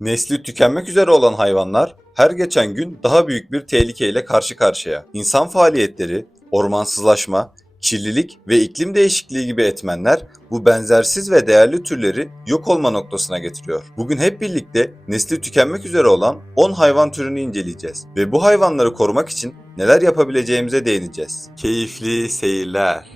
Nesli tükenmek üzere olan hayvanlar her geçen gün daha büyük bir tehlikeyle karşı karşıya. İnsan faaliyetleri, ormansızlaşma, kirlilik ve iklim değişikliği gibi etmenler bu benzersiz ve değerli türleri yok olma noktasına getiriyor. Bugün hep birlikte nesli tükenmek üzere olan 10 hayvan türünü inceleyeceğiz ve bu hayvanları korumak için neler yapabileceğimize değineceğiz. Keyifli seyirler.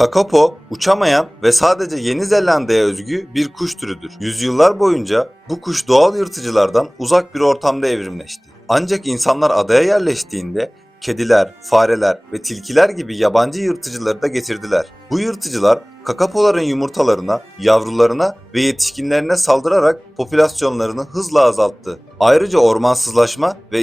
Kakapo, uçamayan ve sadece Yeni Zelanda'ya özgü bir kuş türüdür. Yüzyıllar boyunca bu kuş doğal yırtıcılardan uzak bir ortamda evrimleşti. Ancak insanlar adaya yerleştiğinde kediler, fareler ve tilkiler gibi yabancı yırtıcıları da getirdiler. Bu yırtıcılar kakapoların yumurtalarına, yavrularına ve yetişkinlerine saldırarak popülasyonlarını hızla azalttı. Ayrıca ormansızlaşma ve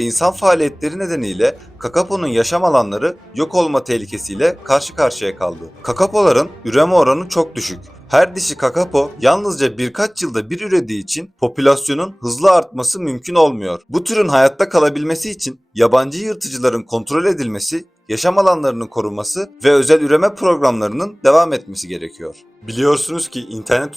insan faaliyetleri nedeniyle kakaponun yaşam alanları yok olma tehlikesiyle karşı karşıya kaldı. Kakapoların üreme oranı çok düşük. Her dişi kakapo yalnızca birkaç yılda bir ürediği için popülasyonun hızlı artması mümkün olmuyor. Bu türün hayatta kalabilmesi için yabancı yırtıcıların kontrol edilmesi, yaşam alanlarının korunması ve özel üreme programlarının devam etmesi gerekiyor. Biliyorsunuz ki internet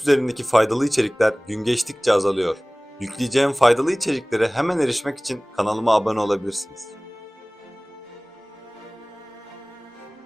üzerindeki faydalı içerikler gün geçtikçe azalıyor. Yükleyeceğim faydalı içeriklere hemen erişmek için kanalıma abone olabilirsiniz.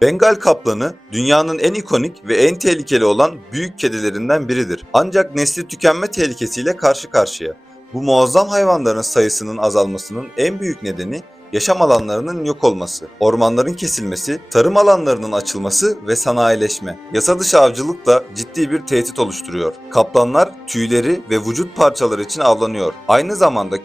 Bengal kaplanı dünyanın en ikonik ve en tehlikeli olan büyük kedilerinden biridir. Ancak nesli tükenme tehlikesiyle karşı karşıya. Bu muazzam hayvanların sayısının azalmasının en büyük nedeni yaşam alanlarının yok olması, ormanların kesilmesi, tarım alanlarının açılması ve sanayileşme. Yasa dışı avcılık da ciddi bir tehdit oluşturuyor. Kaplanlar tüyleri ve vücut parçaları için avlanıyor. Aynı zamanda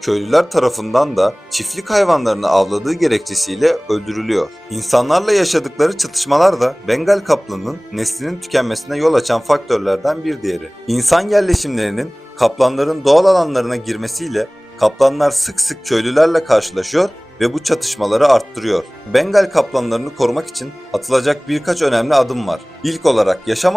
köylüler tarafından da çiftlik hayvanlarını avladığı gerekçesiyle öldürülüyor. İnsanlarla yaşadıkları çatışmalar da Bengal kaplanının neslinin tükenmesine yol açan faktörlerden bir diğeri. İnsan yerleşimlerinin kaplanların doğal alanlarına girmesiyle kaplanlar sık sık köylülerle karşılaşıyor ve bu çatışmaları arttırıyor. Bengal kaplanlarını korumak için atılacak birkaç önemli adım var. İlk olarak yaşam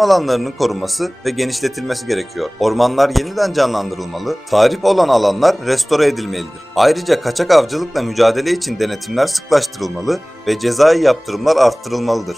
alanlarının korunması ve genişletilmesi gerekiyor. Ormanlar yeniden canlandırılmalı, tahrip olan alanlar restore edilmelidir. Ayrıca kaçak avcılıkla mücadele için denetimler sıklaştırılmalı ve cezai yaptırımlar arttırılmalıdır.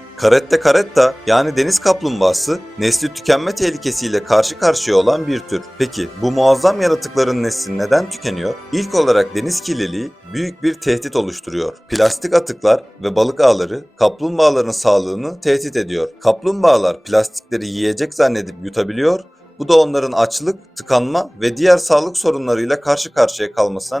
Caretta caretta yani deniz kaplumbağası nesli tükenme tehlikesiyle karşı karşıya olan bir tür. Peki bu muazzam yaratıkların nesli neden tükeniyor? İlk olarak deniz kirliliği büyük bir tehdit oluşturuyor. Plastik atıklar ve balık ağları kaplumbağaların sağlığını tehdit ediyor. Kaplumbağalar plastikleri yiyecek zannedip yutabiliyor bu da onların açlık, tıkanma ve diğer sağlık sorunlarıyla karşı karşıya kalmasına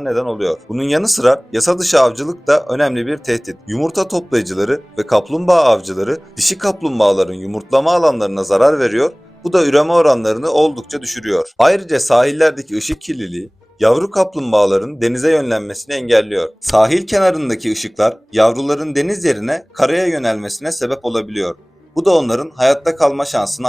neden oluyor. Bunun yanı sıra yasa dışı avcılık da önemli bir tehdit. Yumurta toplayıcıları ve kaplumbağa avcıları dişi kaplumbağaların yumurtlama alanlarına zarar veriyor. Bu da üreme oranlarını oldukça düşürüyor. Ayrıca sahillerdeki ışık kirliliği yavru kaplumbağaların denize yönlenmesini engelliyor. Sahil kenarındaki ışıklar yavruların deniz yerine karaya yönelmesine sebep olabiliyor. Bu da onların hayatta kalma şansını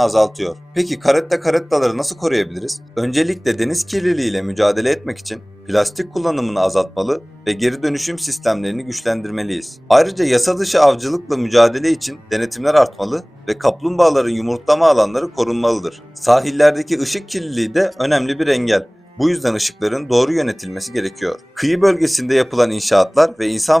azaltıyor. Peki karetta karettaları nasıl koruyabiliriz? Öncelikle deniz kirliliğiyle mücadele etmek için plastik kullanımını azaltmalı ve geri dönüşüm sistemlerini güçlendirmeliyiz. Ayrıca yasa dışı avcılıkla mücadele için denetimler artmalı ve kaplumbağaların yumurtlama alanları korunmalıdır. Sahillerdeki ışık kirliliği de önemli bir engel. Bu yüzden ışıkların doğru yönetilmesi gerekiyor. Kıyı bölgesinde yapılan inşaatlar ve insan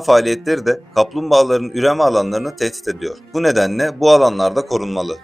faaliyetleri de kaplumbağaların üreme alanlarını tehdit ediyor. Bu nedenle bu alanlarda korunmalı.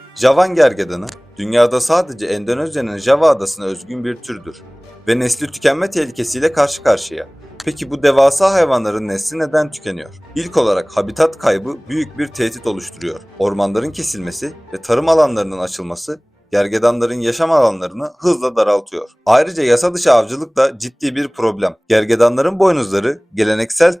Javan gergedanı, dünyada sadece Endonezya'nın Java adasına özgün bir türdür ve nesli tükenme tehlikesiyle karşı karşıya. Peki bu devasa hayvanların nesli neden tükeniyor? İlk olarak habitat kaybı büyük bir tehdit oluşturuyor. Ormanların kesilmesi ve tarım alanlarının açılması gergedanların yaşam alanlarını hızla daraltıyor. Ayrıca yasa dışı avcılık da ciddi bir problem. Gergedanların boynuzları geleneksel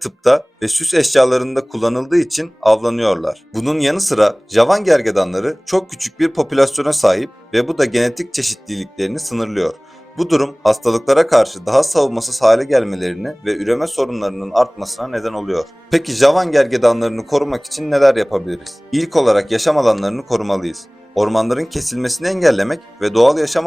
tıpta ve süs eşyalarında kullanıldığı için avlanıyorlar. Bunun yanı sıra Javan gergedanları çok küçük bir popülasyona sahip ve bu da genetik çeşitliliklerini sınırlıyor. Bu durum hastalıklara karşı daha savunmasız hale gelmelerini ve üreme sorunlarının artmasına neden oluyor. Peki Javan gergedanlarını korumak için neler yapabiliriz? İlk olarak yaşam alanlarını korumalıyız. Ormanların kesilmesini engellemek ve doğal yaşam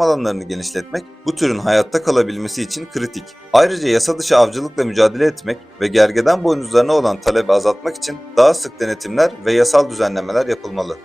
alanlarını genişletmek bu türün hayatta kalabilmesi için kritik. Ayrıca yasa dışı avcılıkla mücadele etmek ve gergedan boynuzlarına olan talebi azaltmak için daha sık denetimler ve yasal düzenlemeler yapılmalı.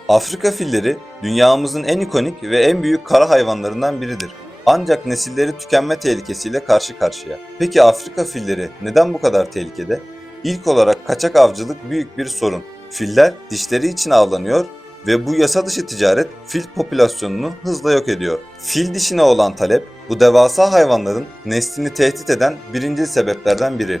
Afrika filleri dünyamızın en ikonik ve en büyük kara hayvanlarından biridir. Ancak nesilleri tükenme tehlikesiyle karşı karşıya. Peki Afrika filleri neden bu kadar tehlikede? İlk olarak kaçak avcılık büyük bir sorun. Filler dişleri için avlanıyor ve bu yasa dışı ticaret fil popülasyonunu hızla yok ediyor. Fil dişine olan talep bu devasa hayvanların neslini tehdit eden birinci sebeplerden biri.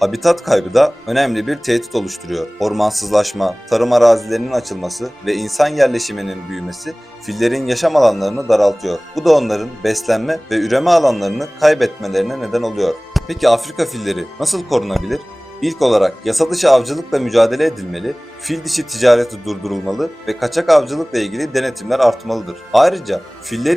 Habitat kaybı da önemli bir tehdit oluşturuyor. Ormansızlaşma, tarım arazilerinin açılması ve insan yerleşiminin büyümesi fillerin yaşam alanlarını daraltıyor. Bu da onların beslenme ve üreme alanlarını kaybetmelerine neden oluyor. Peki Afrika filleri nasıl korunabilir? İlk olarak yasa dışı avcılıkla mücadele edilmeli, fil dişi ticareti durdurulmalı ve kaçak avcılıkla ilgili denetimler artmalıdır. Ayrıca filler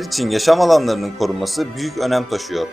için yaşam alanlarının korunması büyük önem taşıyor.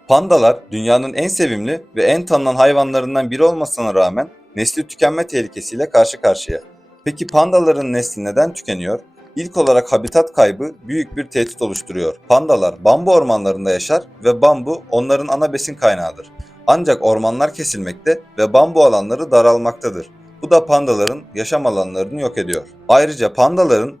Pandalar dünyanın en sevimli ve en tanınan hayvanlarından biri olmasına rağmen nesli tükenme tehlikesiyle karşı karşıya. Peki pandaların nesli neden tükeniyor? İlk olarak habitat kaybı büyük bir tehdit oluşturuyor. Pandalar bambu ormanlarında yaşar ve bambu onların ana besin kaynağıdır. Ancak ormanlar kesilmekte ve bambu alanları daralmaktadır. Bu da pandaların yaşam alanlarını yok ediyor. Ayrıca pandaların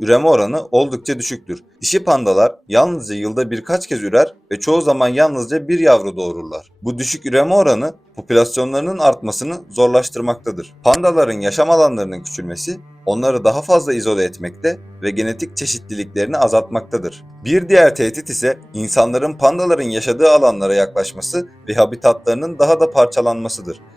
üreme oranı oldukça düşüktür. Dişi pandalar yalnızca yılda birkaç kez ürer ve çoğu zaman yalnızca bir yavru doğururlar. Bu düşük üreme oranı popülasyonlarının artmasını zorlaştırmaktadır. Pandaların yaşam alanlarının küçülmesi onları daha fazla izole etmekte ve genetik çeşitliliklerini azaltmaktadır. Bir diğer tehdit ise insanların pandaların yaşadığı alanlara yaklaşması ve habitatlarının daha da parçalanmasıdır.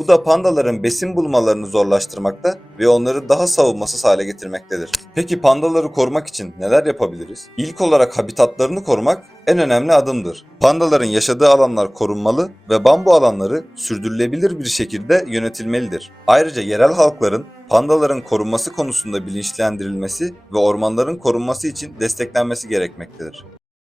Bu da pandaların besin bulmalarını zorlaştırmakta ve onları daha savunmasız hale getirmektedir. Peki pandaları korumak için neler yapabiliriz? İlk olarak habitatlarını korumak en önemli adımdır. Pandaların yaşadığı alanlar korunmalı ve bambu alanları sürdürülebilir bir şekilde yönetilmelidir. Ayrıca yerel halkların pandaların korunması konusunda bilinçlendirilmesi ve ormanların korunması için desteklenmesi gerekmektedir.